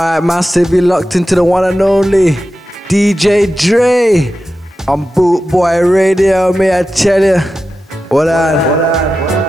Alright, massive, you locked into the one and only DJ Dre on Boot Boy Radio, may I tell you. Hold on. Hold on. Alright,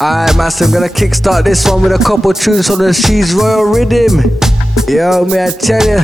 master, I'm gonna kickstart this one with a couple tunes on the She's Royal Rhythm. Yo, may I tell you,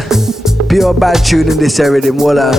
pure bad tune in this rhythm. Voila.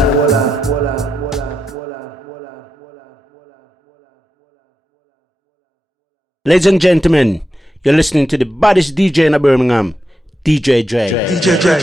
Ladies and gentlemen, you're listening to the baddest DJ in Birmingham, DJ Dre. DJ Dre.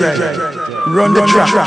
Run the track.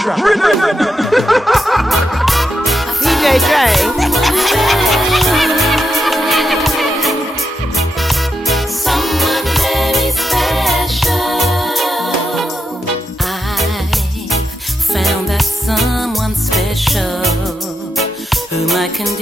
DJ Dre.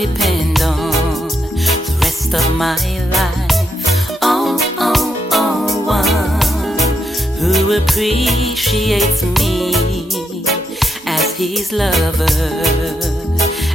depend on the rest of my life. Oh, oh, oh, one who appreciates me as his lover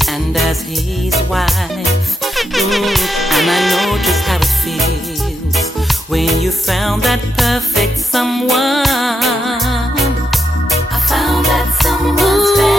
and as his wife. Mm, and I know just how it feels when you found that perfect someone. I found that someone special.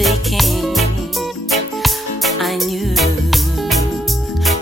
I knew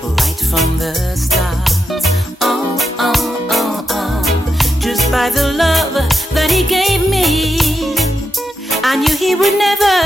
right from the start. Oh, oh, oh, oh. Just by the love that he gave me, I knew he would never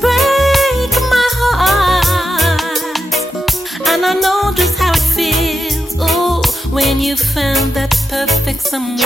break my heart. And I know just how it feels. Oh, when you found that perfect someone.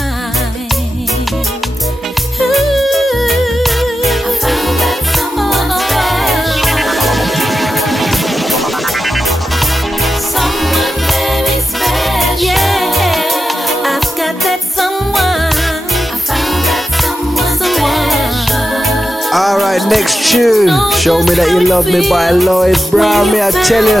Tune. Show me that you love me by Lloyd Brown. May I tell you,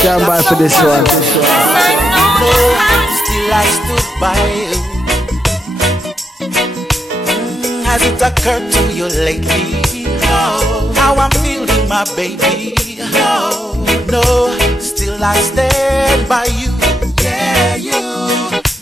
stand by for this one. No Still I stood by you. Mm, Has it occurred to you lately? How I'm feeling, my baby. Oh, no, still I stand by you. Yeah, you.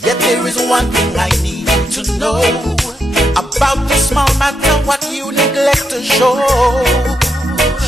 Yet there is one thing I need you to know about the small matter what you neglect to show.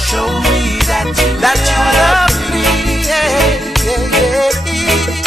Show me that you that you love me. Yeah, yeah,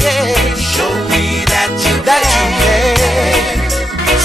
yeah. Show me that you that you care.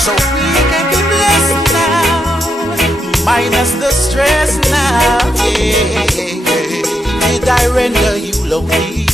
So we can be blessed now, minus the stress now. Did I render you lonely?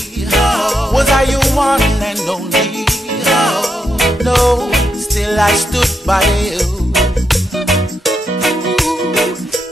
Was I your one and only? No, still I stood by you.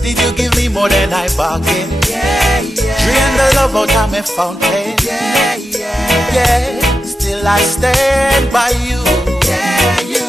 Did you give me more than I bargained? Yeah, yeah. Drain the love out of my fountain. Yeah, yeah. Yeah, still I stand by you. Yeah, you.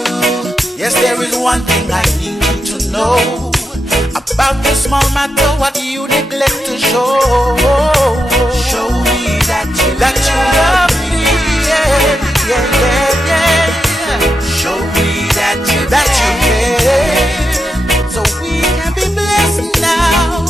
Yes, there is one thing I need you to know about the small matter what you neglect to show. Show me that you that you love me. Yeah, yeah, yeah, yeah. Show me that you that you. So we can be blessed now,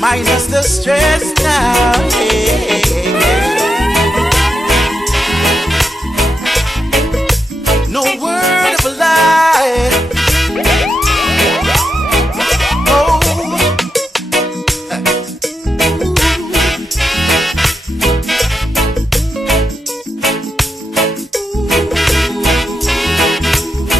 minus the stress now. Yeah.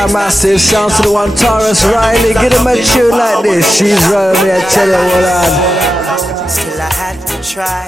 I'm massive. Sounds to the one Tarrus Riley. Get him a tune like this. She's royal, me, I tell you what I'm. Still, I had to try.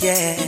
Yeah.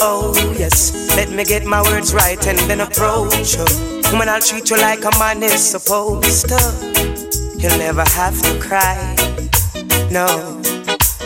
Oh, yes. Let me get my words right and then approach you. Woman, I'll treat you like a man is supposed to. You'll never have to cry. No.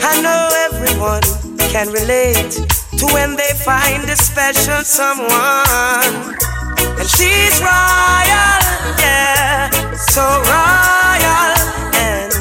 I know everyone can relate to when they find a special someone. And she's royal, yeah, so royal. And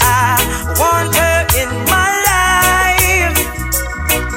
I want her in my life.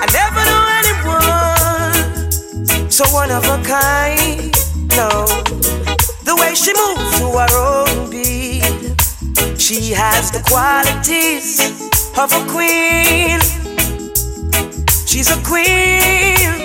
I never knew anyone so one of a kind. No, the way she moves to her own beat, she has the qualities of a queen. She's a queen.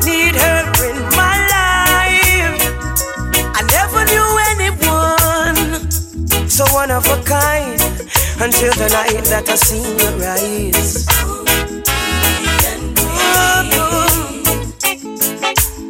one of a kind until the night that I see you rise.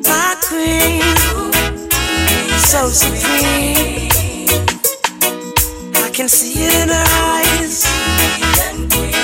My queen, so supreme. I can see it in her eyes,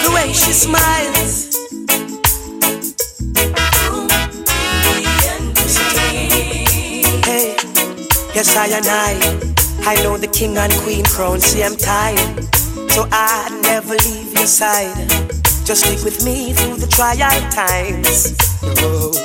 the way she smiles. Hey, yes, I and I. I know the king and queen crown, see I'm tired. So I'd never leave your side. Just stick with me through the trial times. Oh,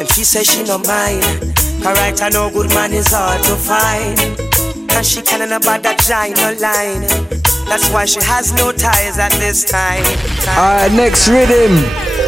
and she says she no mind. Alright, I know good man is hard to find. And she can't about that giant line. That's why she has no ties at this time. time. Alright, next rhythm.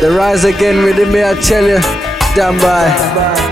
The rise again rhythm, me I tell you. Stand by. natural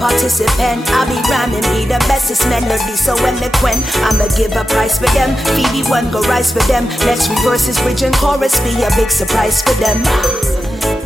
participant. I'll be rhyming, be the bestest melody, so eloquent. I'ma give a price for them. Phoebe one go rise for them. Next reverse is bridge and chorus be a big surprise for them.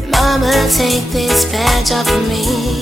Mama, take this badge off of me.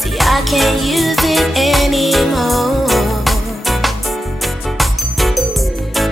See, I can't use it anymore.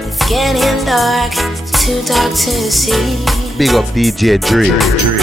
It's getting dark, too dark to see. Big up DJ Dre.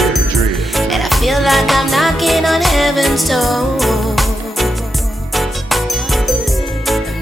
Like I'm knocking on heaven's door.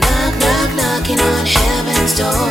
Knock, knock, knocking on heaven's door.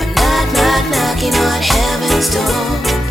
I'm knock, knock, knocking on heaven's door.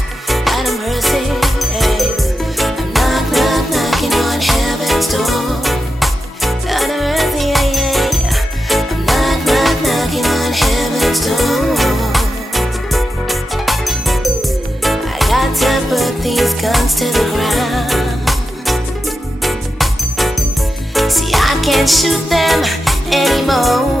Can't shoot them anymore.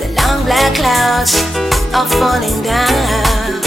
The long black clouds are falling down.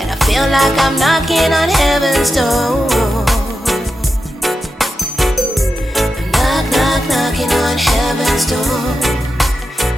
And I feel like I'm knocking on heaven's door. I'm knock, knock, knocking on heaven's door.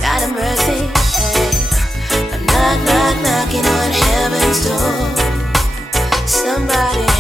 God of mercy knock, knock, knocking on heaven's door. Somebody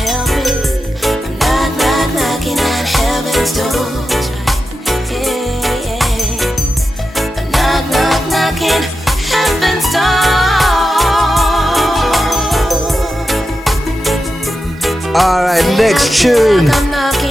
Alright, next tune.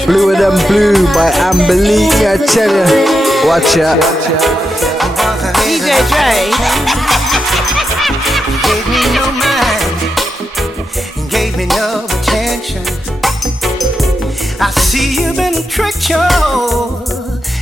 Bluer than blue by Amber Lee. I tell you, watch out. DJ Dre. of attention. I see you've been tricked, yo.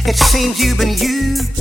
It seems you've been used.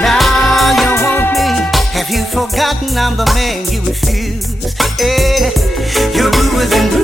Now you want me. Have you forgotten I'm the man you refuse? Bluer than blue. You're begging for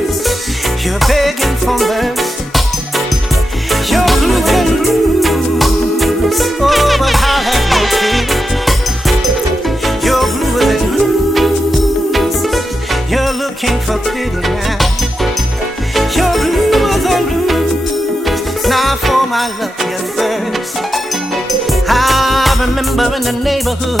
the neighborhood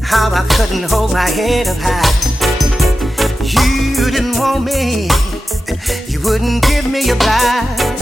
how I couldn't hold my head up high. You didn't want me, you wouldn't give me a ride.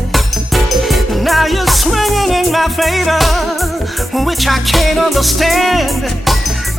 Now you're swinging in my favor, which I can't understand.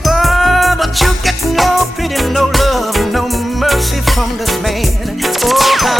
Oh, but you get no pity, no love, no mercy from this man. Oh, how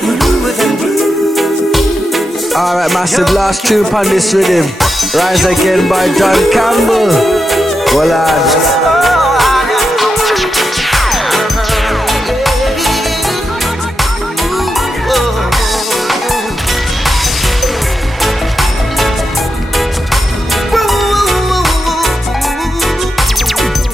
bluer than blue. Alright, massive last tune on this rhythm. Rise Again by John Campbell.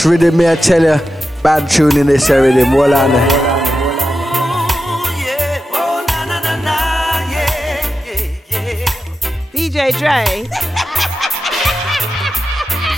Bash rhythm, me I tell you, bad tune in this rhythm. Hold on. DJ Dre.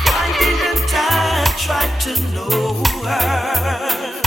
Why didn't I try to know her?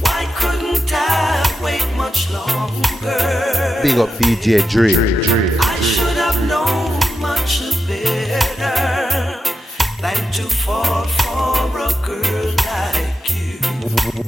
Why couldn't I wait much longer? Big up DJ Dre.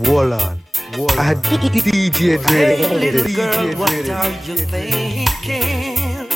Hold on. Hold on. I had DJ Dre. Hey, girl, what are you thinking?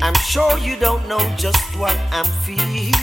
I'm sure you don't know just what I'm feeling.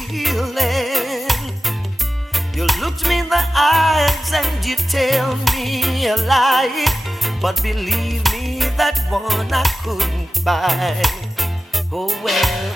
You looked me in the eyes and you tell me a lie. But believe me, that one I couldn't buy. Oh well.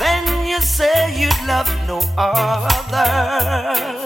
Then you say you'd love no other.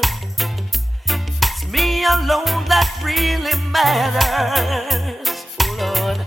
Matters. Oh Lord,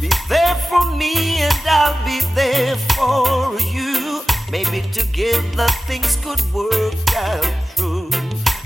be there for me and I'll be there for you. Maybe together things could work out true.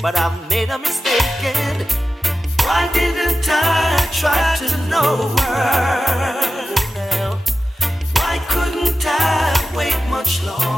But I've made a mistake and why didn't I try to know her? Now, why couldn't I wait much longer?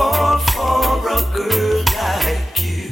Fall for a girl like you.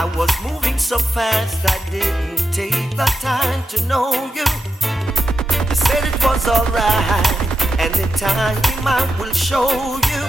I was moving so fast, I didn't take the time to know you. You said it was alright, and in time I will show you.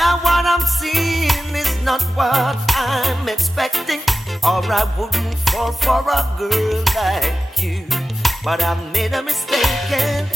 Now what I'm seeing is not what I'm expecting, or I wouldn't fall for a girl like you. but I made a mistake. And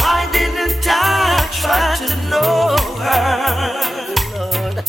why didn't I try to know her?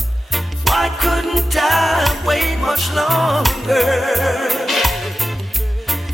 Why couldn't I wait much longer?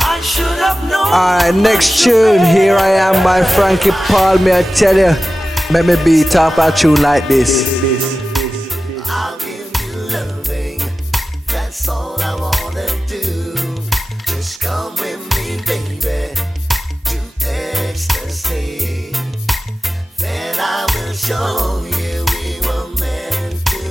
I should have known. Alright, next tune. Here I am by Frankie Paul. May I tell you, let me beat up a tune like this.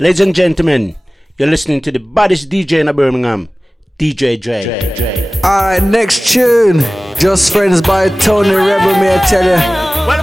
Ladies and gentlemen, you're listening to the baddest DJ in Birmingham, DJ Dre. Alright, next tune. Just Friends by Tony Rebel, may I tell you.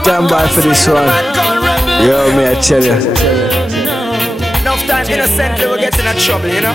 Stand by for this one. Yo, may I tell you. Enough time innocently we get in trouble, you know?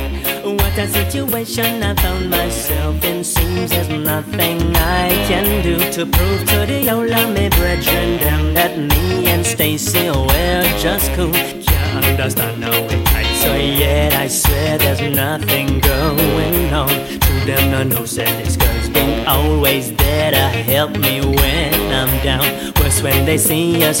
what a situation I found myself loving seems there's nothing I can do to prove to the old me brethren them that me and Stacy we're just cool. Can't understand how we tight so yet I swear there's nothing going on. To them no no said this girl's been always there to help me when I'm down. Worse when they see us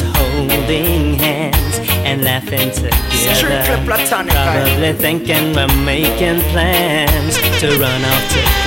holding hands and laughing together. Probably thinking we're making plans to run off together.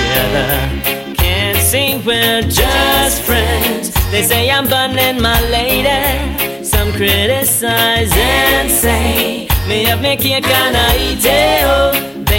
Can't see we're just friends. They say I'm burning my lady. Some criticize and say me have me cake and I.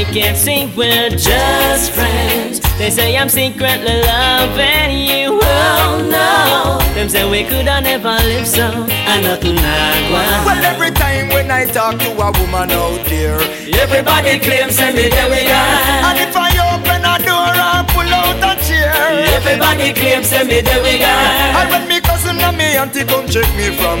They can't see we're just friends. They say I'm secretly loving you. Oh no. Them say we coulda never live so. I nothing I Well, every time when I talk to a woman out there, everybody claims that me there we got. And if I open a door and pull out a chair, everybody claims that me there we got. And when me cousin and me auntie come check me from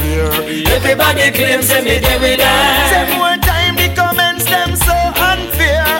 there, everybody claims that me there we got.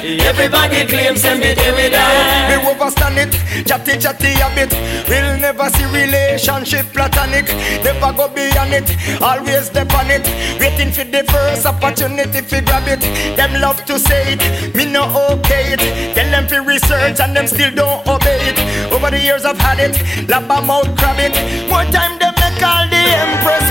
Everybody claims them be there with us. Me overstand it, chatty chatty a bit. We'll never see relationship platonic. Never go beyond it, always step on it. Waiting for the first opportunity to grab it. Them love to say it, me no okay it. Tell them to research and them still don't obey it. Over the years I've had it, lap a mouth crab it. More time them make all the empress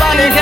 panic.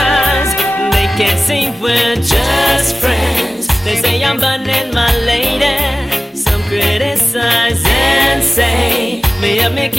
They can't see we're just friends. They say I'm burning my lady. Some criticize and say me up me.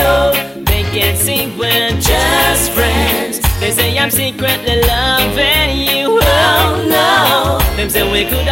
Oh, they can't see we're just friends. They say I'm secretly loving you. Oh no, them say we coulda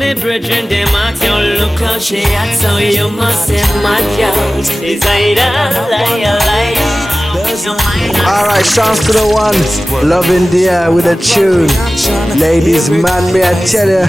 They wanna me brethren, them ask you look how she act, so you must have my girls. Is I lie, lie? Alright, shouts to the one loving the air with a tune. Ladies, man, may I tell you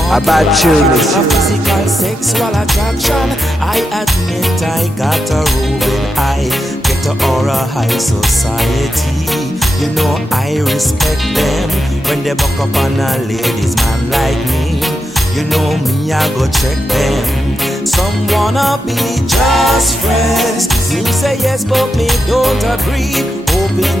about tune. Physical sexual attraction. I admit I got a roving eye. Get to aura high society. You know I respect them when they buck up on a ladies man like me. You know me, I go check them. Some wanna be just friends. You say yes, but me don't agree. Hoping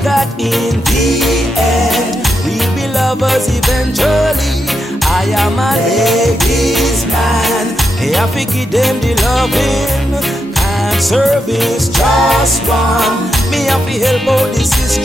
that in the end we'll be lovers eventually. I am a ladies man. They have to give them the loving and service just one. Me have to help out the sister.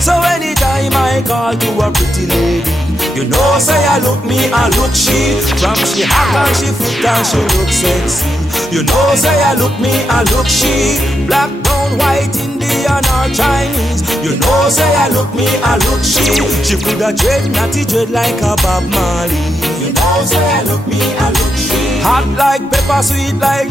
So anytime I call to a pretty lady, you know say I look me, I look she. From she hot and she fit and she look sexy. You know say I look me, I look she. Black, brown, white, Indian or Chinese. You know say I look me, I look she. She coulda dread, natty dread like a Bob Marley. You know say I look me, I look she. Hot like pepper, sweet like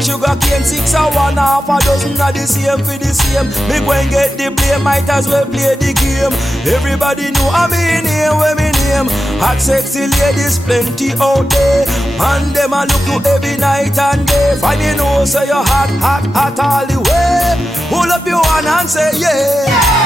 sugar cane. Six or one half a dozen of the same for the same. Me go and get the blame, might as well play the game. Everybody know I'm in here where me name. Hot sexy ladies plenty out there. Man them a look to every night and day. Find you know say you're hot, hot, hot all the way. Pull up your hand and say yeah.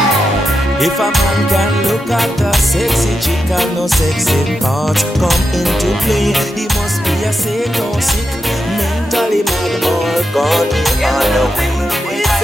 If a man can look at a sexy chick and no sexy parts come into play, he must be a sick or sick, mentally mad or gone on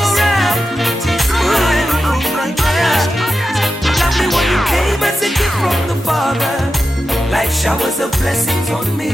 came as a gift from the Father, like showers of blessings on me.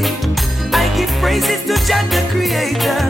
I give praises to Jah the Creator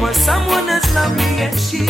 for someone as lovely as she.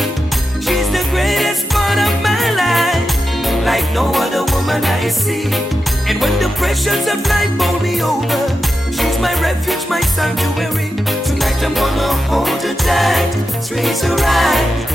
She's the greatest part of my life, like no other woman I see. And when the pressures of life bowl me over, she's my refuge, my sanctuary. Tonight I'm gonna hold her tight, squeeze her right.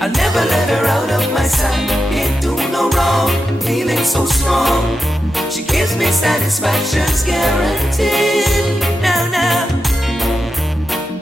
I'll never let her out of my sight. Can't do no wrong, feeling so strong. She gives me satisfaction's guaranteed. Now, now,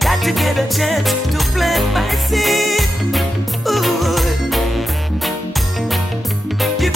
got to get a chance to plant my seed.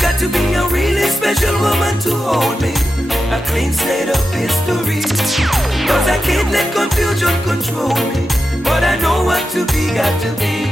Got to be a really special woman to hold me. A clean slate of history. Cause I can't let confusion control me. But I know what to be, got to be.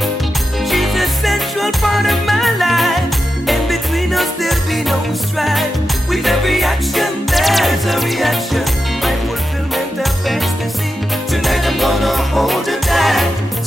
She's a central part of my life. And between us there'll be no strife. With every action, there's a reaction. My fulfillment affects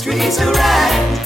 treats her right.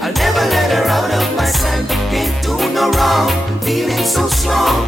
I'll never let her out of my sight. Can't do no wrong, feeling so strong.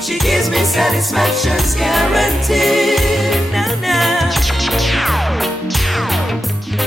She gives me satisfaction's guaranteed. Now, now.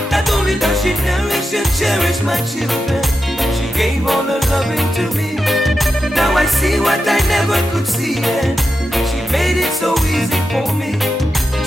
Not only does she nourish and cherish my children, she gave all her loving to me. Now I see what I never could see, and she made it so easy for me.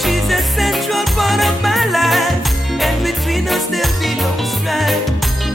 She's a central part of my between us there'll be no strife.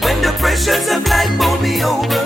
When the pressures of life pull me over,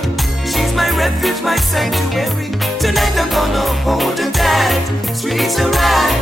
she's my refuge, my sanctuary. Tonight I'm gonna hold her tight, treat her right.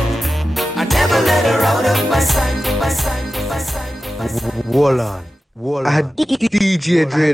I never let her out of my sight, my sight, my sight. Wall on. Wall on. I had DJ Dre.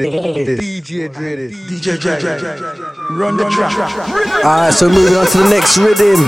DJ Dre. DJ Dre. Run the track. Alright, so moving on to the next rhythm.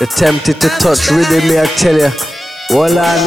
The tempted to touch rhythm, me I tell you. Wall on.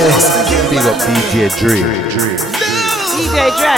Big up DJ Dre. DJ Dre.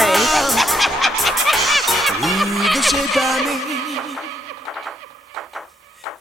the shape of me.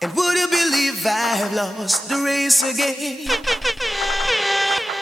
And would you believe I have lost the race again?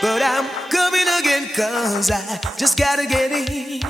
But I'm coming again cause I just gotta get in.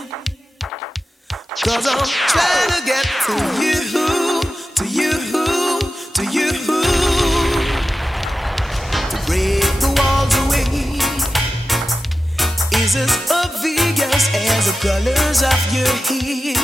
Cause I'm trying to get to you, to you, obvious as the colors of your hair.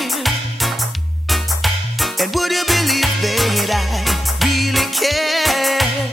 And would you believe that I really care?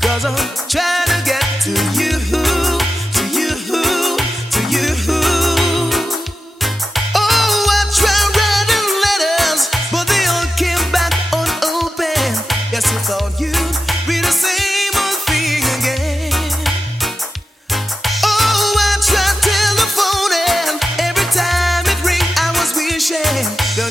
Cause I'm trying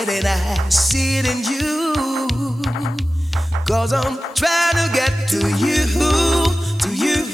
existed, and I see it in you. Cause I'm trying to get to you, to you,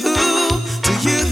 to you.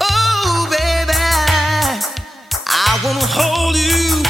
Oh, baby, I wanna hold you,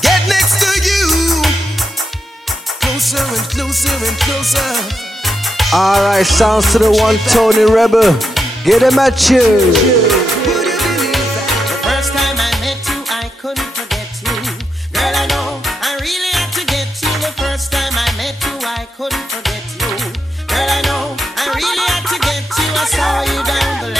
get next to you, closer and closer and closer. Alright, sounds to the one Tony Rebel. Get him at you.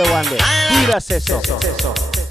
All I pull the one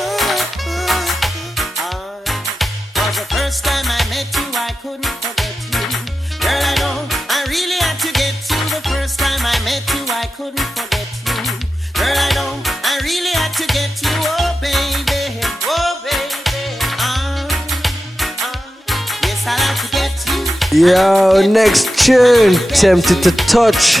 tempted to touch.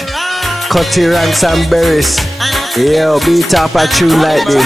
Cutty Ranks and berries. Yo, beat up a tune like this.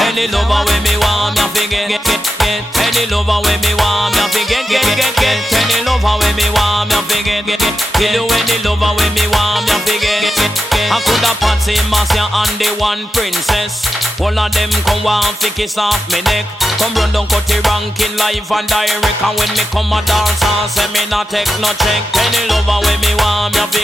Any lover when me want me fi get get get get. Any lover when me want me fi get get get get. Any lover when me want me fi get get get. Kill you any lover when me want me fi get get get get. I coulda Patsy Marcia and the one princess. All of them come want fi kiss off me neck. Come run down cut the ranking live and direct. And when me come a dance and say me not take no check. Any lover when me want me fi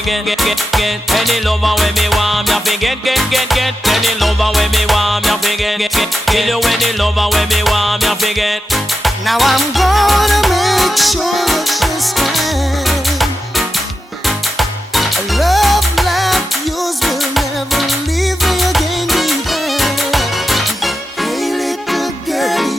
get get get get. Any lover when me want me fi get get get get. Any lover when me want me fi get get get. Kill you any lover when me want me fi get. Now I'm gonna make sure that this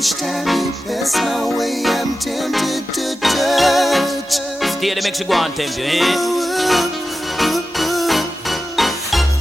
each time you pass my way, I'm tempted to touch. Stay there, make you go and tempt you, eh?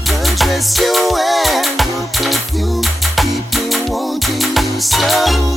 The dress you wear, your perfume, keep me wanting you so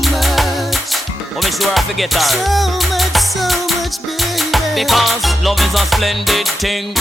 much. Oh, me sure I forget her. So much, so much, baby. Because love is a splendid thing.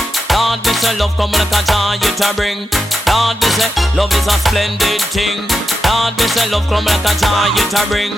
Me say love come like a you to bring. Lord, me say love is a splendid thing. Lord, me say love come like a joy you to bring.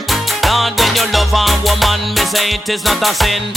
Lord, when you love a woman, me say it is not a sin.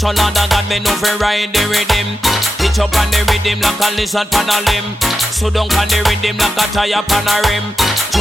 So Lord, I got me know fi ride the rhythm. Pitch up on the rhythm like a lizard pan a limb. So down on the rhythm like a tire pan a rim.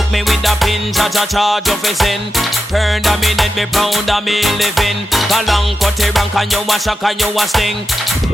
Took me with a pin, cha cha charge of a sin. Per the minute, me proud of me living. Galang cut the rank and you a shock and you a sting.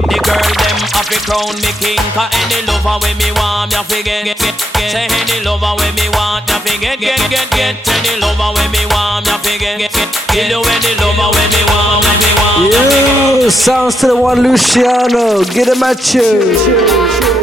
The girl them have to crown me king. Cause any lover when me want, me have to get, get, get, get. Say any lover when me want, me have to get, get, get, get. Any lover when me want, me have to get, get, get. Kill you any lover when me want, when me want, me have to get. Yo, sounds to the one Luciano. Get him at you.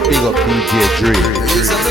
Big up DJ Dre.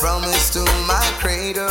Promise to my creator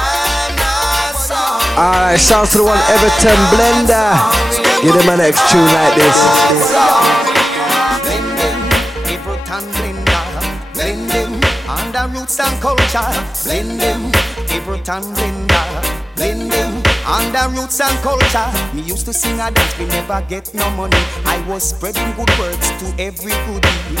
to sing a dance, we never get no money. I was spreading good words to every goodie.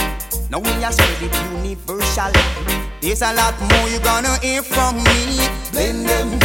Now we are spread it universally. There's a lot more you gonna hear from me. Blend them,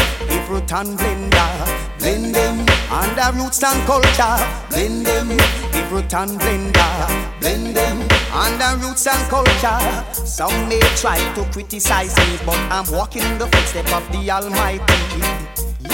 fruit and blender. Blend them, under roots and culture. Blend them, fruit and blender. Blend them, under roots and culture. Some may try to criticize me, but I'm walking in the footsteps of the Almighty.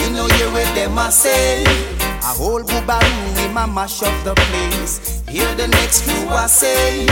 You know you with them I say A whole boobaroo in my mash up the place. Hear the next crew I say.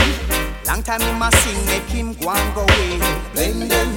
Long time in my sing make him go and go away Blend them,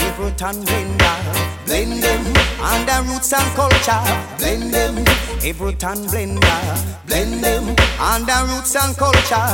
Everett and Blender Blend them, under roots and culture. Blend them, Everett and Blender. Blend them, under roots and culture.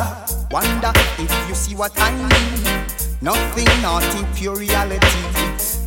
Wonder if you see what I mean. Nothing naughty, pure reality.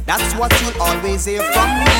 That's what you'll always hear from me.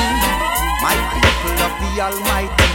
My people of the Almighty,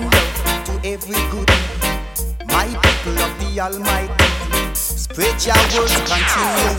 one to every good. My people of the Almighty, spread your words continually.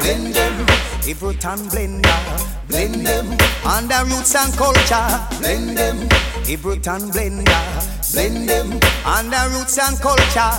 Blend them, every time blender. Blend them, under roots and culture. Blend them, every time blender. Blend them, under roots and culture.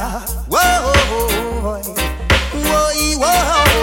Whoa, whoa, whoa, whoa, whoa,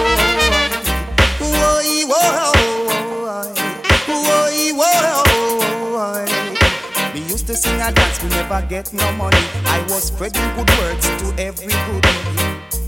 never get no money. I was spreading good words to every goodie.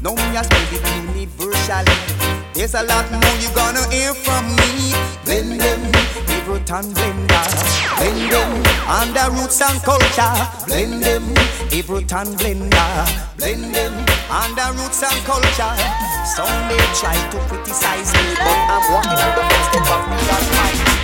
Now me a spread it universally. There's a lot more you're gonna hear from me. Blend them, favorite and blender. Blend them, under roots and culture. Blend them, favorite and blender. Blend them, under roots and culture. Some may try to criticize me, but I'm walking in the footsteps of the Almighty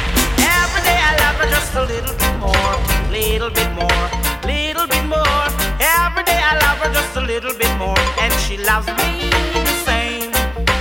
her just a little bit more, little bit more, little bit more. Every day I love her just a little bit more, and she loves me the same.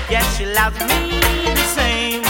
Yes, she loves me the same.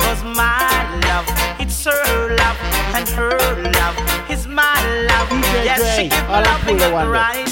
Cause my love, it's her love, and her love is my love. Yes, she gives me loving at the right.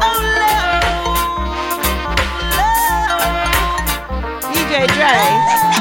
Oh, DJ Dre.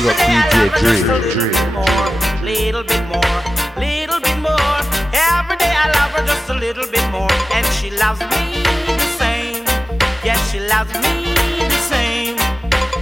Big up DJ Dre. Little bit more, little bit more. Every day I love her just a little bit more, and she loves me the same. Yes, she loves me the same.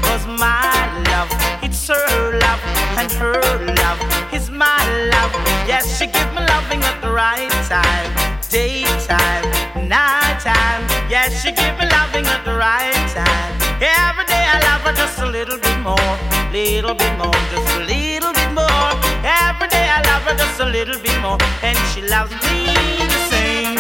Cause my love, it's her love, and her love is my love. Yes, she gives me loving at the right time, daytime, nighttime. Yes, she gives me loving at the right time. Every day I love her just a little bit more, little bit more, just a little bit more. Every day I love her just a little bit more, and she loves me the same.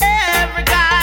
Every guy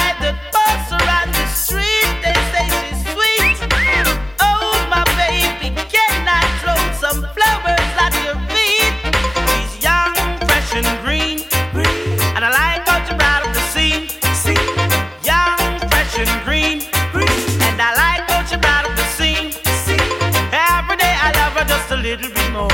little bit more,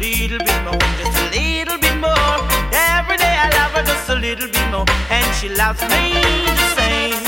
little bit more, just a little bit more. Every day I love her just a little bit more, and she loves me the same.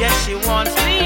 Yes, she wants me.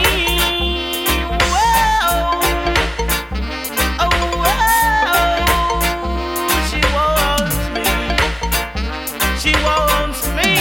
Whoa. She wants me. She wants me.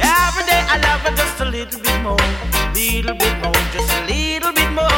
Every day I love her just a little bit more, little bit more, just a little bit more.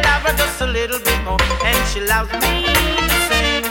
I love her just a little bit more, and she loves me the same.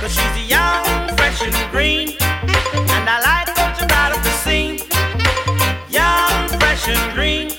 Cause she's young, fresh and green, and I like how she brought up the scene. Young, fresh and green,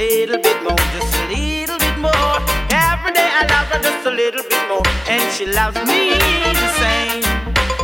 little bit more, just a little bit more. Every day I love her just a little bit more, and she loves me the same.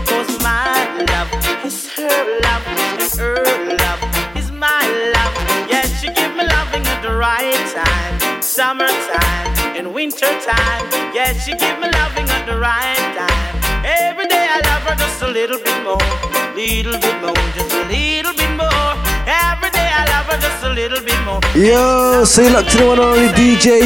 Cause my love is her love, and her love is my love. Yes, she give me loving at the right time, summertime and wintertime. Yes, she give me loving at the right time. Every day I love her just a little bit more, little bit more, just a little bit more. Every day I love her just a little bit more. Yo, so you look to the one and only DJ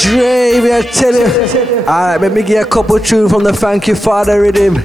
Dre, We I tell you. Alright, let me get a couple tunes from the Thank You Father rhythm.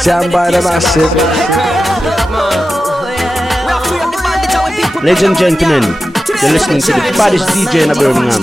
Stand by the massive. Ladies and gentlemen, you're listening to the baddest DJ in Birmingham,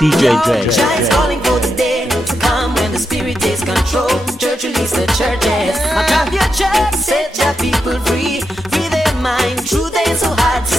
DJ Dre. Giants calling for the day to come when the spirit takes control. Church release the churches. I clap your church, set your people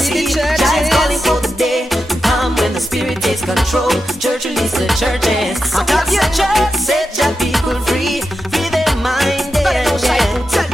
see. Giants calling for the day come when the spirit takes control. Church release the churches. I clap your church, set your people free. Free their mind, yeah,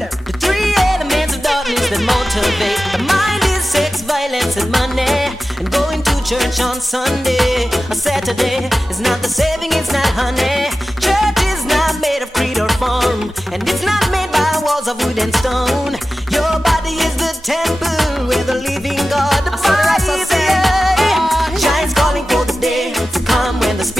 yeah. The three elements of darkness that motivate the mind is sex, violence, and money. And going to church on Sunday or Saturday is not the saving, it's not honey. Church is not made of creed or form, and it's not made by walls of wood and stone. Your body is the temple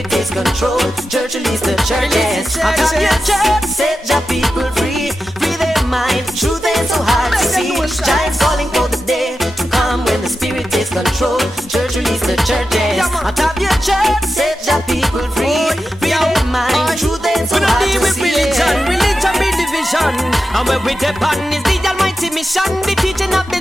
spirit takes control. Church release the churches. I top your church, set your people free, free their mind. Truth ain't so hard to see. Giants calling for the day to come when the spirit takes control. Church release the churches. I top your church, set your people free, free their mind. Truth ain't so We don't hard deal to with see. religion, religion be division. And where we depend is the almighty mission, the teaching of the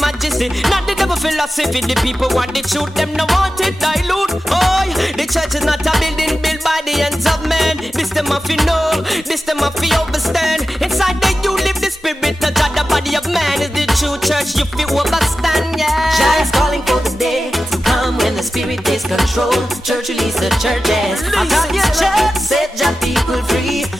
majesty, not the devil philosophy. The people want the truth, them no want it dilute. Oh, the church is not a building built by the hands of men. This them have to know, this them to understand. Inside there you live the spirit of God, the body of man is the true church. You feel overstand, yeah. Giants calling for the day to come when the spirit takes control. Church release the churches. I top your church, set your people free,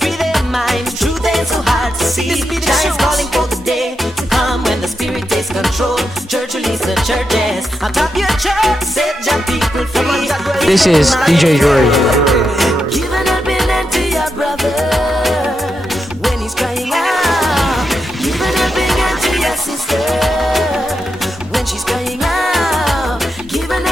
free their mind. Truth ain't so hard to see. Giants calling for control. Church release the churches. I top your church, set your people free. This is DJ Dre. Give an helping hand to your brother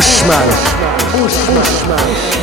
A Bushman. Bushman.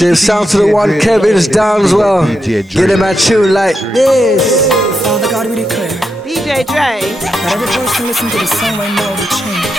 Massive. Sound to the one, Kevin Downswell. Get him a tune like this. Father God, we declare. DJ Dre. That every person listen to the song right now will change.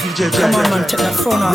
DJ Dre. Come on, man, take that phone off.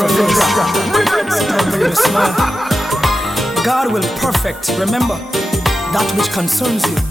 Don't smile. God will perfect, remember, that which concerns you.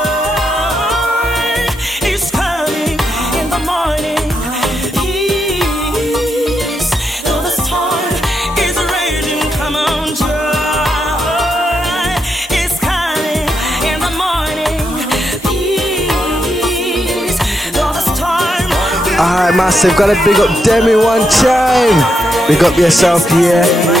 massive. Gotta big up Demi one time. Big up yourself, yeah.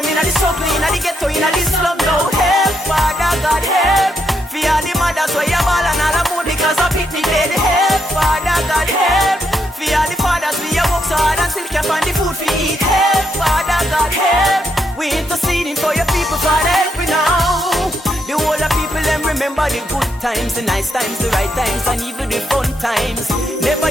them inna the struggle, inna the ghetto, inna the slum. No help, Father God help. Fear the mothers where you ball and all the mood because of picnic dead. Help, Father God help. Fear the fathers we you work so hard and still can't find the food we eat. Help, Father God help. We interceding for your people, Father help me now. The whole of people them remember the good times, the nice times, the right times, and even the fun times. Never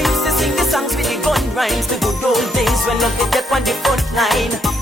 used to sing the songs with the gun rhymes, the good old days when love the death on the front line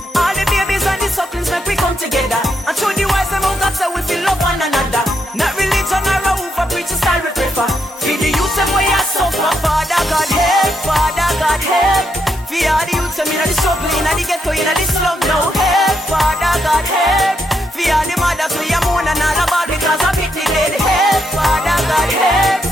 babies and the sufferings make we come together. And through the wise them out God say we feel love one another. Not religion or a hoof, but preachers I we prefer. For the youth them we are suffer. Father God help, Father God help. For all the youth them inna the struggle, inna the ghetto, inna the slum. Now help, Father God help. For all the mothers we are mourning all about because of it they. Help, Father God help.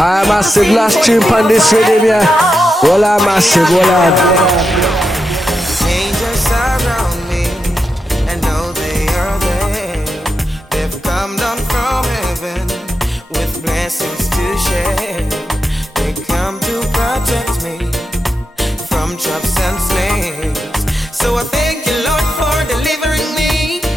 I'm massive last tune on this rhythm, yeah. Well, I massive, well, I.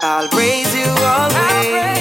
I'll raise you always.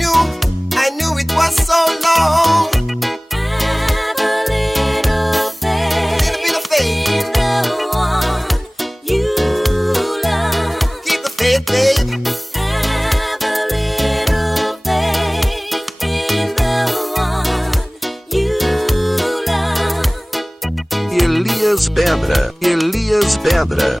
Pedra.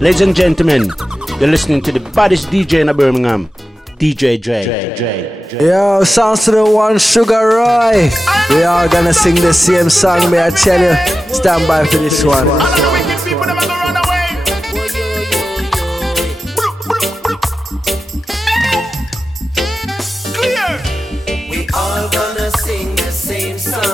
Ladies and gentlemen, you're listening to the baddest DJ in Birmingham, DJ J. Yo, sounds to the one Sugar Roy. We are gonna sing the same song, may I tell you? Stand by for this one.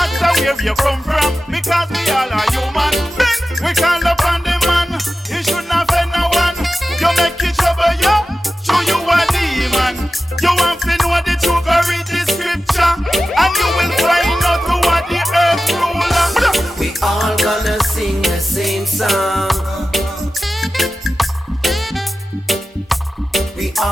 matter where you come from, because we all are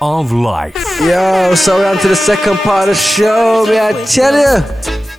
of life. Yo, so we're on to the second part of the show, may I tell you?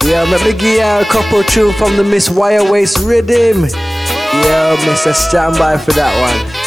Yeah, let me give you a couple tune from the Miss Wire Waist Rhythm. Yo, Mr. Standby for that one.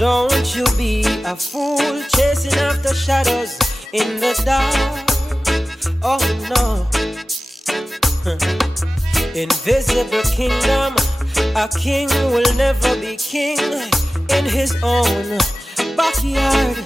Don't you be a fool chasing after shadows in the dark. Oh no. Invisible kingdom, a king will never be king in his own backyard.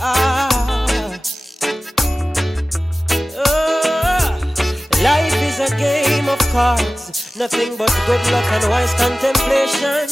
Ah. Oh. Life is a game of cards, nothing but good luck and wise contemplation.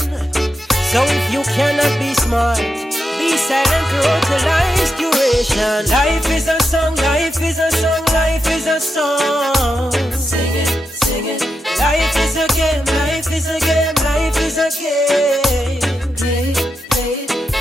So if you cannot be smart, be silent throughout the life's duration. Life is a song, life is a song, life is a song. Sing it, sing it. Life is a game, life is a game, life is a game.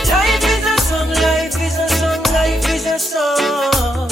Life is a song, life is a song, life is a song.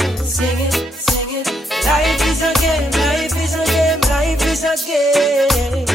Life is a game, life is a game, life is a game.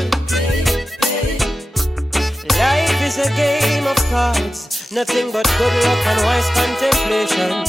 Life is a game of cards, nothing but good luck and wise contemplation.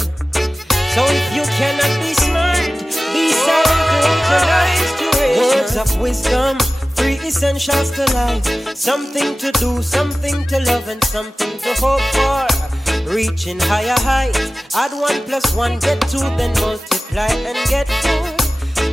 So if you cannot be smart, Words of wisdom, three essentials to life. Something to do, something to love, and something to hope for. Reaching higher heights, add one plus one, get two, then multiply and get four.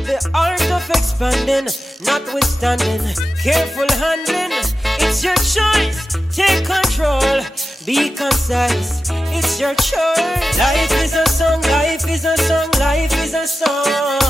The art of expanding, notwithstanding, careful handling. It's your choice, take control, be concise. It's your choice. Life is a song, life is a song, life is a song.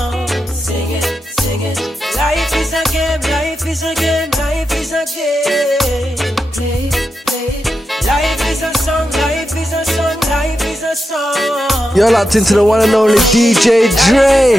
Sing it, sing it. Life is a game, life is a game, life is a game. Play, play. Life is a song, life is a song, life is a song. You're locked into the one and only DJ Dre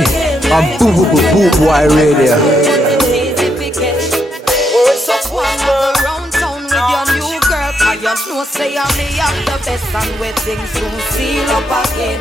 on Boo Boo Boo Boo Boy Radio. Know say I'm me I'm the best and we things soon seal up again.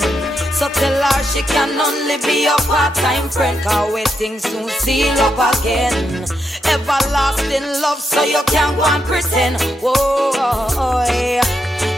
So tell her she can only be a part-time friend. Cause we things soon seal up again. Everlasting love so you can't go and pretend. Whoa,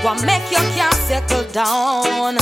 what make you can't settle down?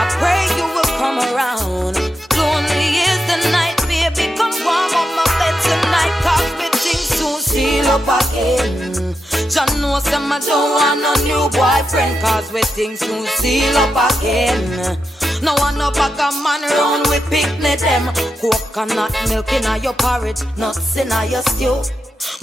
I pray you will come around. Lonely is the night, baby. Come warm up my bed tonight. Cause we things soon seal up again. John knows I don't want no new boyfriend. Cause we things soon seal up again. No one no bag a man round with picnic them. Coconut milk in your porridge, nuts in your stew.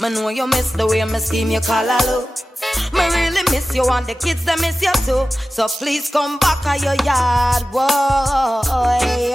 Me know you miss the way me scheme you call hello. Me really miss you and the kids they miss you too. So please come back to your yard, boy.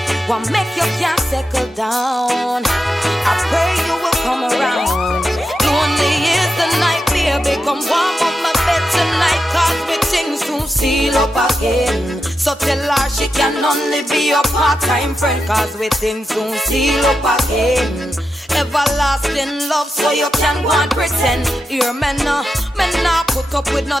What make you can't settle down? I pray you will come around. Lonely is the night, baby. Come warm up my bed tonight, cause we things soon seal up again. So tell her she can only be your part-time friend, cause we things soon seal up again. Everlasting love, so you can go and pretend. Here, men, uh, men not put up with no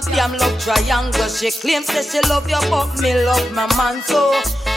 damn love triangle. She claims that she love you, but me love my man so.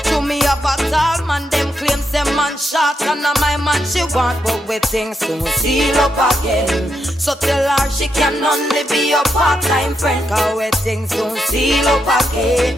To me, have a tall man, them claims them man short, and now my man she want, but we things soon seal up again. So tell her she can only be your part-time friend, cause we things soon seal up again.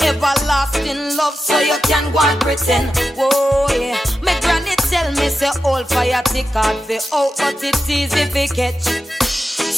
Everlasting love, so you can go and pretend. Whoa, yeah. My granny tell me say all fire tick hard fi out, but it's easy fi catch.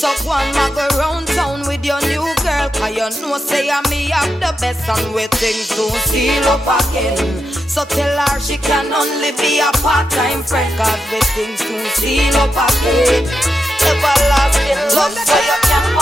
So go and mag around town with your new girl Cause you know say I me have the best and we things soon seal up again So tell her she can only be a part-time friend Cause we things soon seal up again Everlasting love so you can and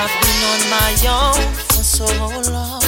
I've been on my own for so long,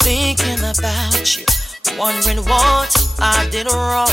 thinking about you, wondering what I did wrong.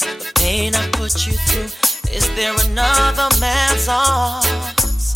The pain I put you through, is there another man's arms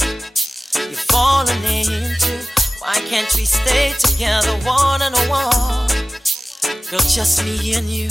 you're falling into? Why can't we stay together one on one? Girl, just me and you.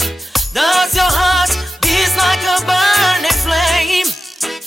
Does your heart like a burning flame?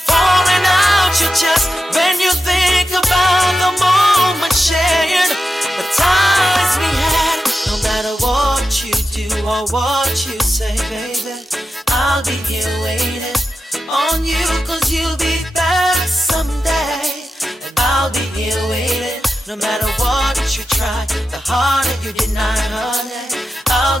Falling out your chest when you think about the moment shared, the times we had. No matter what you do or what you say, baby, I'll be here waiting on you, cause you'll be back someday. And I'll be here waiting. No matter what you try, the harder you deny, honey, I'll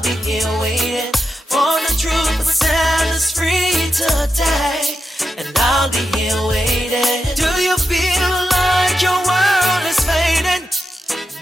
be here waiting from the truth, but sound is free to die. And I'll be here waiting. Do you feel like your world is fading?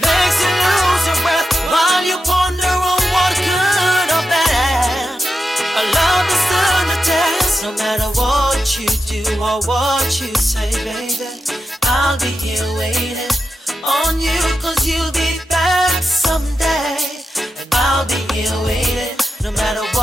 Makes you lose your breath while you ponder on what good or bad. A love is done the test, no matter what you do or what you say, baby. I'll be here waiting on you, cause you'll be back someday. And I'll be here waiting, no matter what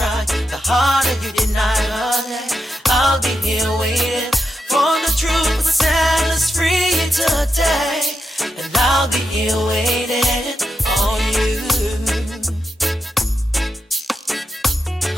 try, the harder you deny all that. I'll be here waiting for the truth to set us free today, and I'll be here waiting on you,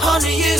on you.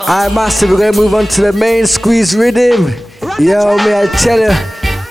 Alright, Master, we're gonna move on to the main squeeze rhythm. Yo, may I tell you,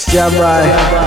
jam right.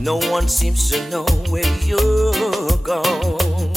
No one seems to know where you're gone.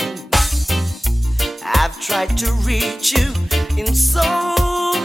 I've tried to reach you in so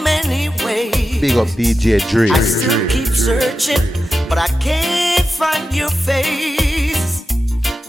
many ways. Big up DJ Dre. I still keep searching, but I can't find your face.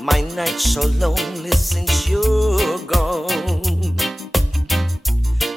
My nights so lonely since you're gone.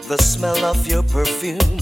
The smell of your perfume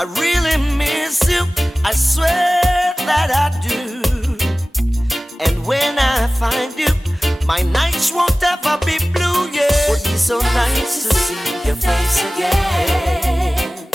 I really miss you, I swear that I do. And when I find you, my nights won't ever be blue, yeah. Would be so nice to see your face again.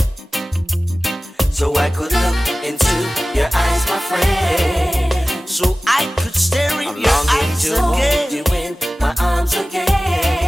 So I could look into your eyes, my friend. So I could stare in your eyes to again. hold you in my arms again.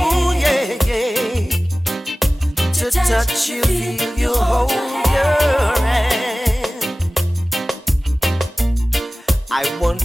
Ooh, yeah, yeah. To touch you, feel you, hold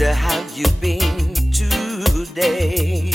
wonder how you've been today.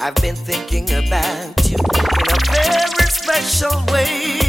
I've been thinking about you in a very special way.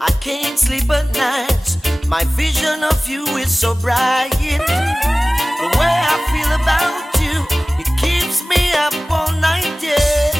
I can't sleep at night. My vision of you is so bright. The way I feel about you, it keeps me up all night. Yeah,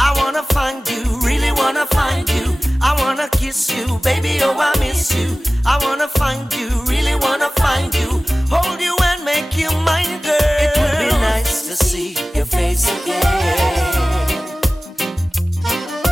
I wanna find you, really wanna find you. I wanna kiss you, baby. Oh, I miss you. I wanna find you, really wanna find you. Hold you and make you mine, girl. It would be nice to see your face again.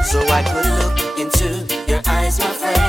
So I could look into your eyes, my friend.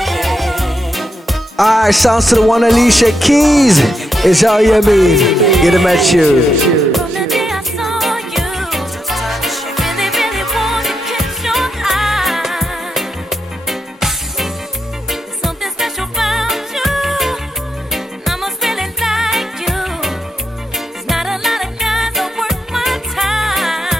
Alright, sounds to the one Alicia Keys. It's all you mean. Get them at you.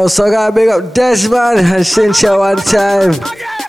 Yo, so I gotta big up Desmond and Cynthia one time.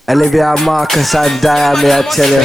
Olivia, Marcus, and Diane, I tell you.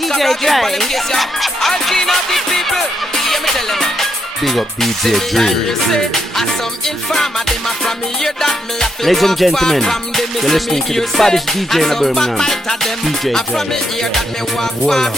DJ Dre. Big up DJ Dre. Ladies and gentlemen, you're listening to the baddest DJ in Birmingham, DJ Dre. Voila.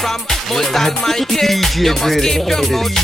DJ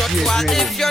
Keep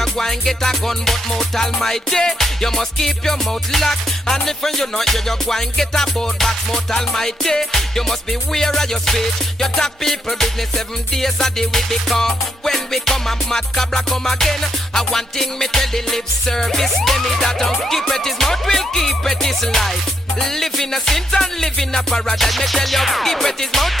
go and get a gun, but mouth almighty. You must keep your mouth locked, and if you not hear you go and get a boat box, mouth almighty. You must be aware of your speech. You talk people business seven days a day week because when we come a mad cabra come again. I one thing me tell the lip service, them me that don't keep it his mouth will keep it his life. Live in a sins and live in a paradise. Me tell you, keep it his mouth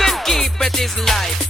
and keep it his life.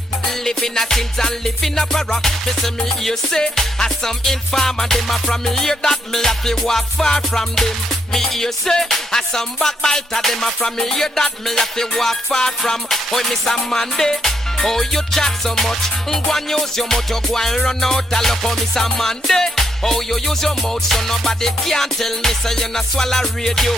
Live in a sins and live in a para. Me say me you say, as some informer them a from me hear that me have to walk far from them. Me you say, as some backbiter them a from me hear that me have to walk far from. Oh, Miss Monday. Oh, you chat so much. Go and use your mouth, you go and run out. I look for Miss Monday. Oh, you use your mouth so nobody can tell me say you not swallow radio.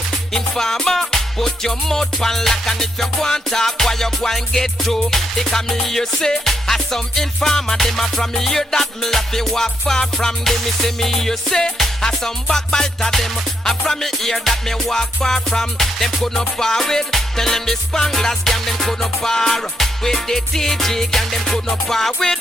Informer, put your mouth pan lock and if you and talk, why you go and get to? Because me you say, as some informer, them a from hear that me have to walk far from them. Me say me hear say, as some backbiter them, a from hear that me walk far from. Them could not par with. Tell them the Spanglers gang, them could not par with the TG gang, them could not par with.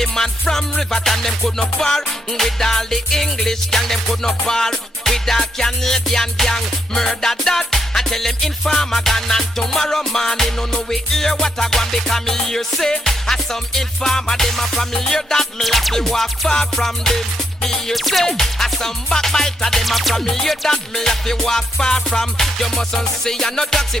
Man from Riverton, them could not par with all the English gang, them could not par with the Canadian gang. Murder that and tell them informer gun and tomorrow morning no no we hear what I want because me say as some informer them a hear that me have to walk far from them. Say as some backbiter them a from me hear that me have to walk far from. You mustn't say you no taxi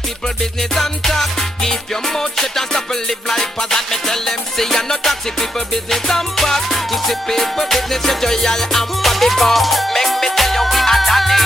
people business and talk. Keep your mouth shut and stop and live like past that. Me tell them say you no taxi people business and talk. You see people business your eye and because make me tell you we are done in.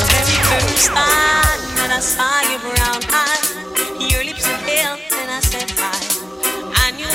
Very first time that I saw your brown eyes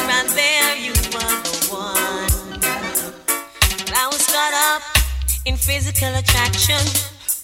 around there, you were the one. I was caught up in physical attraction,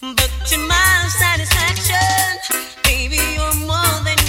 but to my satisfaction, baby, you're more than.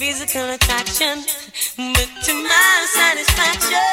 Physical attraction, but to my satisfaction,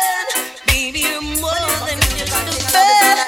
baby, you're more than just a friend.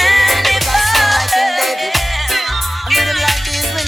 And if I live like this, we.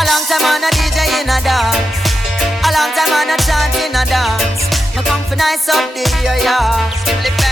A long time on a DJ in a dance. A long time on a chant in a dance. Me come for nice up the area.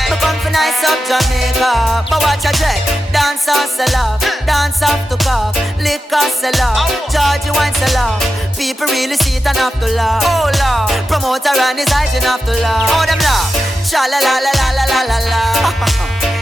Me come for nice up Jamaica. But watch a check. Dance off sell off. Dance off to cough. Liquor sell off. Georgie wine sell off. People really see it and have to laugh. Oh Lord. Promoter and his hygiene have to laugh. Oh them laugh. Sha la la la la la la la la.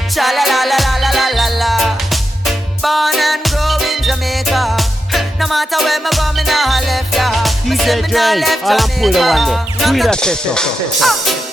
Sha la la la la la la la la. Born and grow in Jamaica. No matter where me go, me nah left ya. DJ Dre, Alan Puda one. We that say so.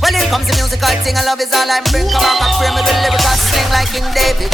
When it comes to musical thing, I love is all I bring. Come on, frame with the lyrical sling like King David.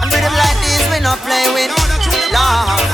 And rhythm like this, we not play with. Lord.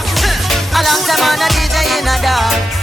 A long time on a DJ in a dance.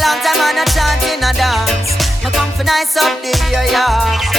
Long time on a chant in a dance. Me come for nice up the area.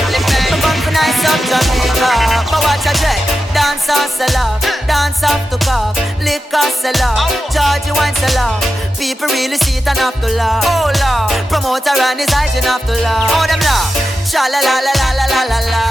Me come for nice up Jamaica. But watch a check. Dance off sell off. Dance off to cough. Liquor sell off. Georgie wine sell off. People really see it and have to laugh. Oh Lord. Promoter and his hygiene have to laugh. Oh them laugh. Cha la la la la la la la la.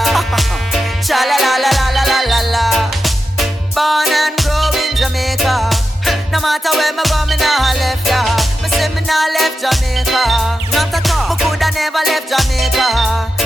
Cha la la la la la la la la. Born and grow in Jamaica. No matter where me go, me nah left ya. Me say me nah left Jamaica. Not at all. Me coulda never left Jamaica.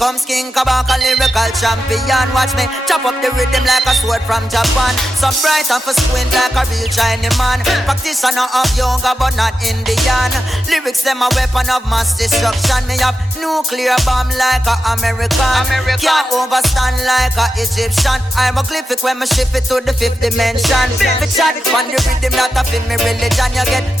Comes King Kabaka, lyrical champion. Watch me chop up the rhythm like a sword from Japan. So bright and for squint like a real Chinese man. Practitioner of yoga, but not Indian. Lyrics them a weapon of mass destruction. Me have nuclear bomb like a American. Can't overstand like a Egyptian. I'm a glyphic when me shift it to the fifth dimension. Me chat on the rhythm that a fit me religion. You get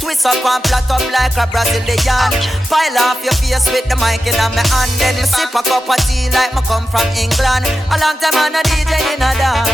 twist up and flat up like a Brazilian. Pile off your face with the mic in my hand. Then me sip a cup tea like me come from England. A long time on a DJ in a dance.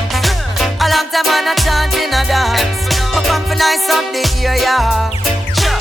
A long time on a chant in a dance. Me come for nice up the area.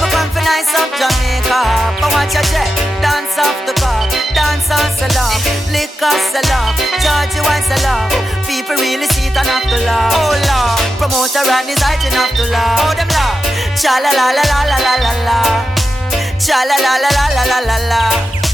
Me come for nice up Jamaica. But watch your jet. Dance off the bar. Dance on salon. Liquor salon. Georgie wine salon. People really see it and have to laugh. Oh Lord. Promoter and his hygiene have to laugh. Oh them laugh. Cha la la la la la la la la. Cha la la la la la la la la.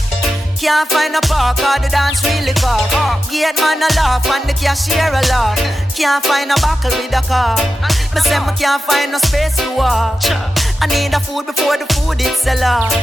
Can't find a park or the dance really cock. Gate man a laugh and the cashier a laugh. Can't find a buckle with a car. Me say me can't find no space to walk. I need a food before the food it's a laugh.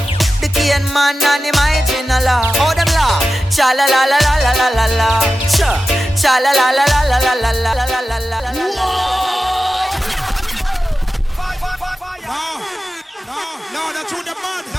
The cane man and him hygiene a laugh. Oh them laugh. Cha la la la la la la la la. Cha cha la la la la la la la la la la la la la.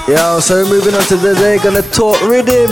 Yo, so moving on to today, gonna talk rhythm.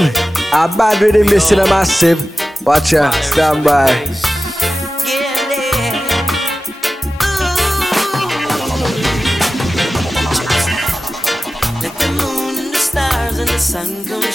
A bad rhythm missing a massive. Watch out, stand by.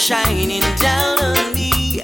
shining down on me.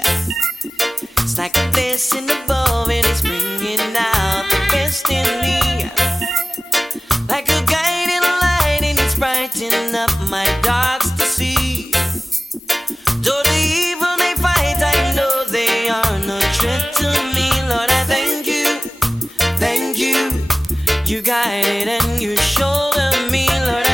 It's like a blessing above, and it's bringing out the best in me.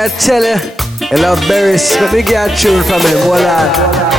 I tell you, I love Beres. Let me get a tune from him. Hold on.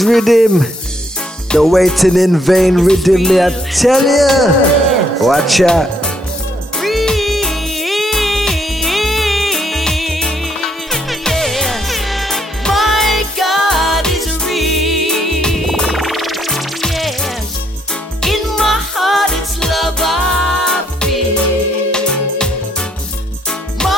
this rhythm. The waiting in vain rhythm, me I tell ya. Watch out.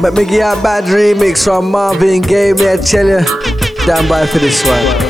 but Miggy out bad remix from Marvin Gaye, me I tell you. Stand by for this one.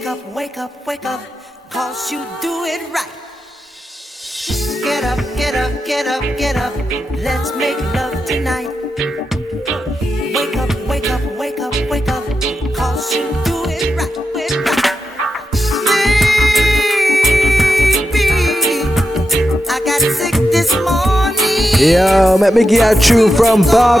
at you from Bob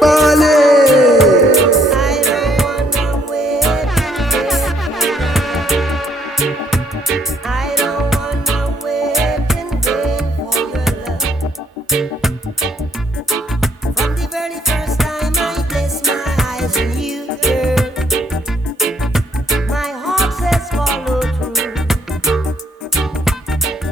Marley.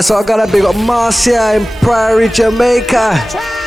right, so I gotta big up Marcia in Priory, Jamaica.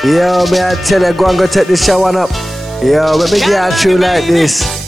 Yo, may I tell you, go and go take this show one up. Yo, let me get out true like this.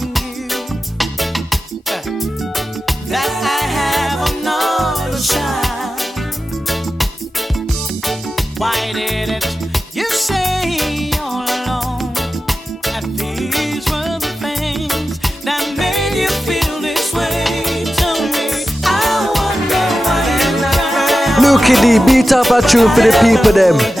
for the people them.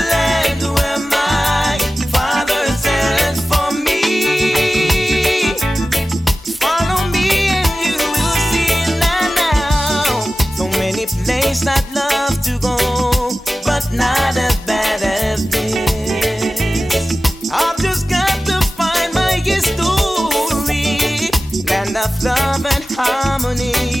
love and harmony.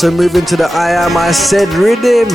So moving to the I am I said rhythm.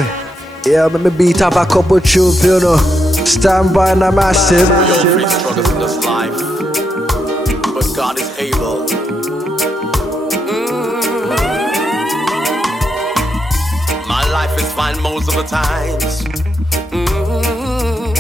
Yeah, let me beat up a couple tunes, you know. Stand by and I'm massive. But God is able. Mm. My life is fine most of the times, mm.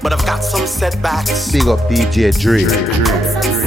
but I've got some setbacks. Big up DJ Dre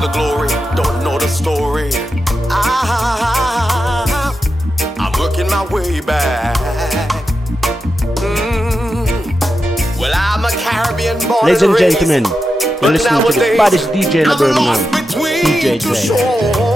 the glory, don't know the story. I, I'm working my way back. Mm. Well, I'm a Caribbean born Ladies and, gentlemen, you're listening to the baddest DJ in the Birmingham, DJ Dre.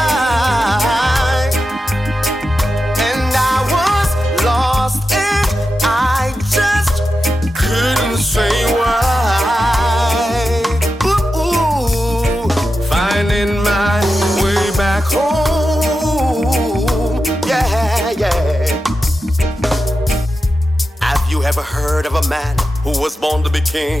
king.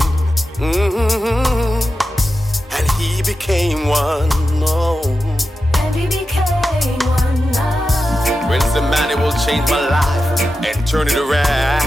Mm-hmm. And he became one. Oh. And he became one. Oh. Prince Emmanuel change my life and turn it around.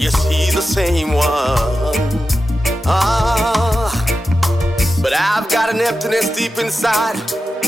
Yes, he's the same one. Ah. But I've got an emptiness deep inside,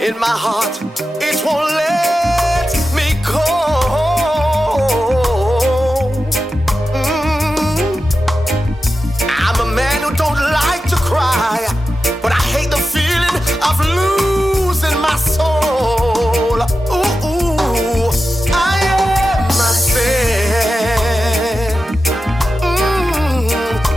in my heart. It won't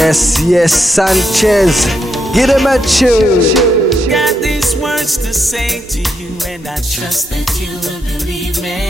Yes, yes, Sanchez. Get him a tune. Got these words to say to you, and I trust that you will believe me.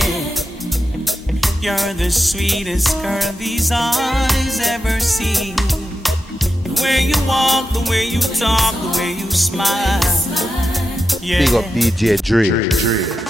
You're the sweetest girl these eyes ever seen. The way you walk, the way you talk, the way you smile. Yeah. Big up DJ Dre.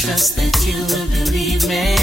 Trust that you will believe me.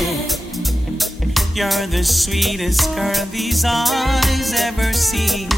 You're the sweetest girl these eyes ever seen.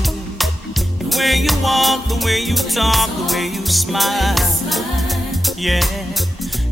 The way you walk, the way you talk, the way you smile. Yeah,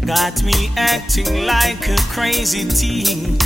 got me acting like a crazy teen.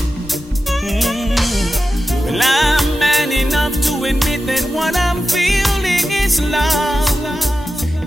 Mm. Well, I'm man enough to admit that what I'm feeling is love.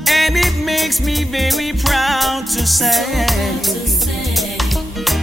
And it makes me very proud to say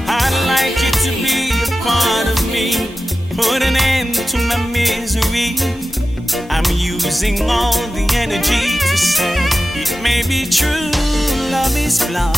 I'd like you to be a part of me. Put an end to my misery. I'm using all the energy to say it may be true, love is blind.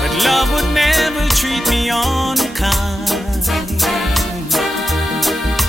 But love would never treat me unkind.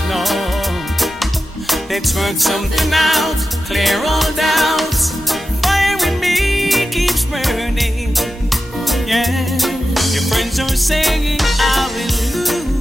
No, let's work something out, clear all doubts. Fire in me keeps burning. Yeah, your friends are saying I will lose.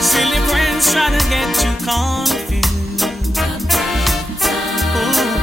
Silly friends try to get you confused. Ooh.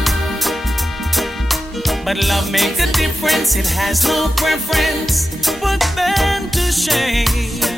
But love make a difference, it has no preference. Put them to shame.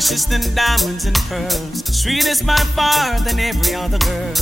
Precious than diamonds and pearls. Sweetest by far than every other girl.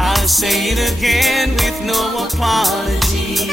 I'll say it again with no apology.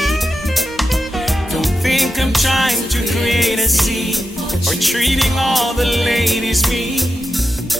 Don't think I'm trying to create a scene or treating all the ladies mean.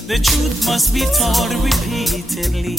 The truth must be told repeatedly.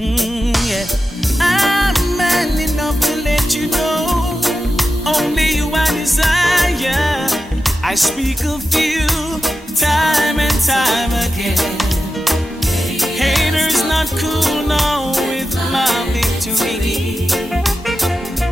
Mm, yeah. I'm man enough to let you know only you I desire. I speak of you time and time again. Haters not cool now with my victory.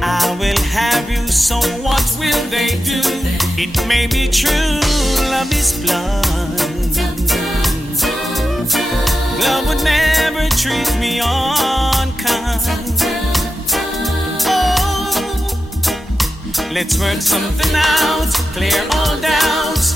I will have you, so what will they do? It may be true, love is blind. Love would never treat me unkind. Let's work something out, clear all doubts.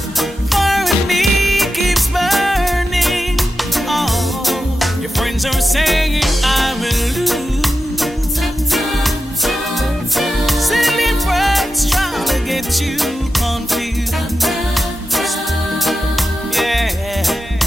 Fire in me keeps burning. Oh, your friends are saying I will lose. Silly words trying to get you confused. Yeah,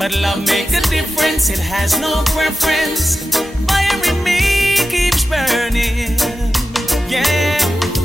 but love make a difference. It has no preference.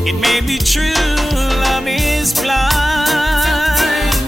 It may be true. Love is blind.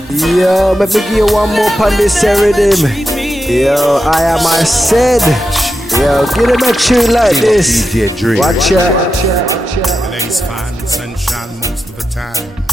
Yo, let me give you one more on this rhythm. Yo, I am I said. Yo, get him a tune like this. DJ Watch out. Lace fine sunshine most of the time.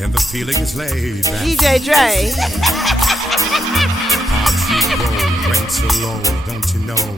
And the feeling is laid back. DJ Dre. Hearts you roll, rent so low, don't you know?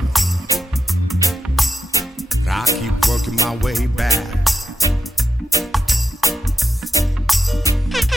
My way back.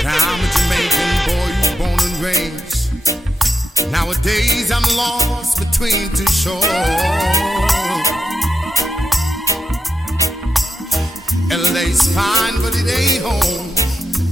Now I'm a Jamaican boy, born and raised. Nowadays I'm lost between two shores. LA's fine, but it ain't home.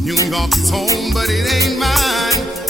New York is home, but it ain't mine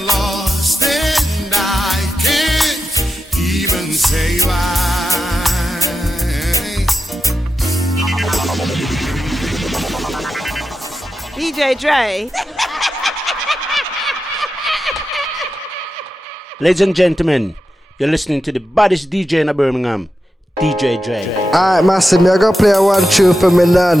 Ladies and gentlemen, you're listening to the baddest DJ in Birmingham, DJ Dre. Alright, massive, me I gotta play a one tune for me none.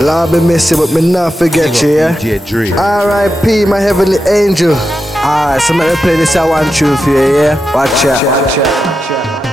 Lord be missing, but me not forget you, yeah? DJ Dre. R.I.P. my heavenly angel. Alright, so let me play this a one tune for you, yeah? Watch out. Watch out.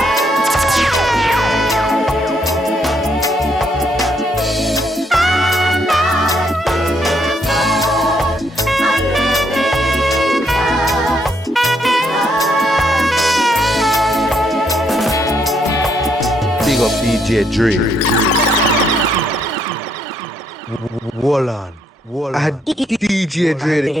DJ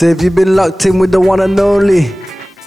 massive, you've been locked in with the one and only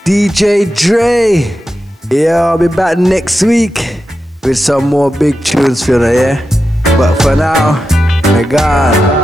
DJ Dre. Yeah, I'll be back next week with some more big tunes for you, yeah? But for now, my God.